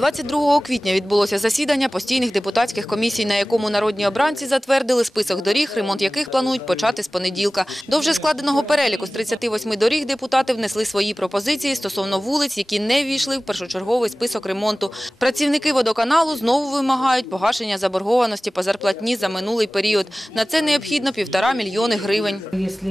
22 квітня відбулося засідання постійних депутатських комісій, на якому народні обранці затвердили список доріг, ремонт яких планують почати з понеділка. До вже складеного переліку з 38 доріг депутати внесли свої пропозиції стосовно вулиць, які не ввійшли в першочерговий список ремонту. Працівники водоканалу знову вимагають погашення заборгованості по зарплатні за минулий період. На це необхідно півтора мільйони гривень. Если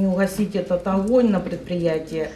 не угасить этот огонь на предприятии,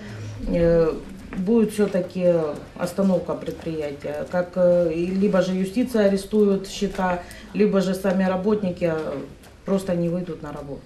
э, будет все-таки остановка предприятия. Как э, и либо же юстиция арестует счета, либо же сами работники э, просто не выйдут на работу.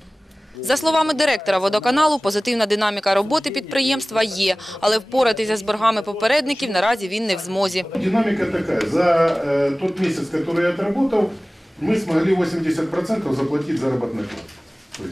За словами директора водоканалу, позитивна динаміка роботи підприємства є, але впоратися з боргами попередників наразі він не в змозі. Динамика такая. За э, тот месяц, который я отработал, мы смогли 80% заплатить заработной платы.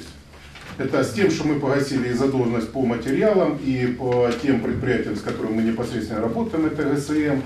Это с тем, что мы погасили и задолженность по материалам, и по тем предприятиям, с которыми мы непосредственно работаем, это ГСМ.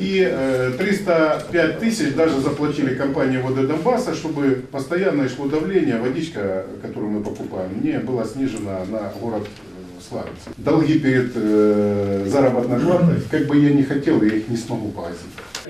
И э, 305 тысяч даже заплатили компании Воды Донбасса, чтобы постоянное шло давление, водичка, которую мы покупаем, не была снижена на город э, Славянск. Долги перед э, заработной платой, как бы я не хотел, я их не смогу погасить.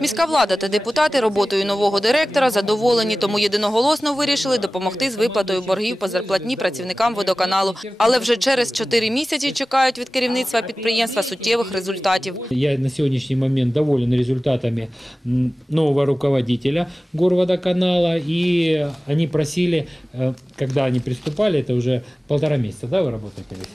Міська влада та депутати роботою нового директора задоволені, тому єдиноголосно вирішили допомогти з виплатою боргів по зарплатні працівникам водоканалу. Але вже через чотири місяці чекають від керівництва підприємства суттєвих результатів. Я на сегодняшний момент доволен результатами м, нового руководителя горводоканала, и они просили, э, когда они приступали, это уже полтора месяца, да, вы работаете, Олег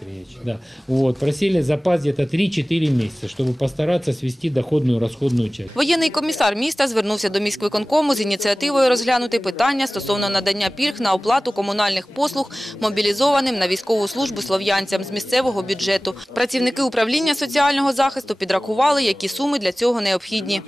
Сергеевич? Да. Вот, просили запас где-то 3-4 месяца, чтобы постараться свести доходную и расходную часть. Воєнний комісар міста звернувся до міськвиконкому з ініціативою розглянути питання стосовно надання пільг на оплату комунальних послуг мобілізованим на військову службу слов'янцям з місцевого бюджету. Працівники управління соціального захисту підрахували, які суми для цього необхідні.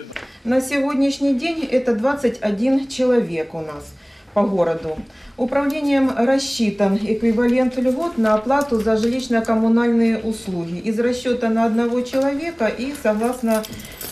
На сегодняшний день это 21 человек у нас по городу. Управлением рассчитан эквивалент льгот на оплату за жилищно-коммунальные услуги из расчета на одного человека и согласно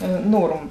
э, норм.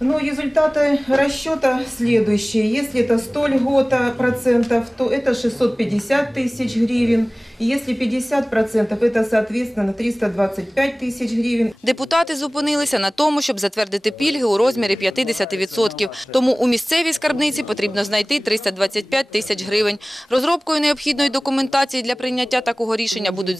Но результаты расчета следующие. Если это 100 льгота процентов, то это 650 тысяч гривен. Если 50%, это, соответственно, 325 тисяч гривень. Депутати зупинилися на тому, щоб затвердити пільги у розмірі 50%. Тому у місцевій скарбниці потрібно знайти 325 тисяч гривень. Розробкою необхідної документації для прийняття такого рішення будуть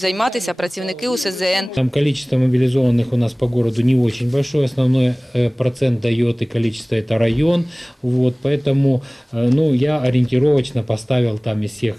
займатися працівники УСЗН. Там кількість мобілізованих у нас по городу не дуже велике. Основний э, процент дає і кількість – це район. Вот, поэтому э, ну, я орієнтировочно поставив там із всіх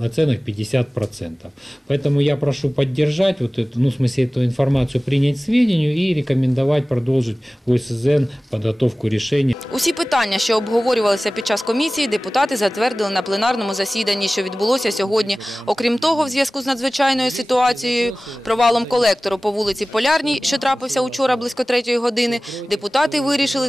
оцінок 50% это. Поэтому я прошу поддержать вот эту, ну, в смысле, эту информацию принять сведению и рекомендовать продолжить ОСЗН подготовку решения. Усі питання, що обговорювалися під час комісії, депутати затвердили на пленарному засіданні, що відбулося сьогодні. Окрім того, в зв'язку з надзвичайною ситуацією, провалом колектору по вулиці Полярній, що трапився учора близько третьої години, депутати вирішили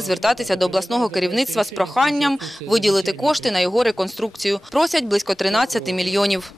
звертатися до обласного керівництва з проханням виділити кошти на його реконструкцію. Просять близько 13 мільйонів.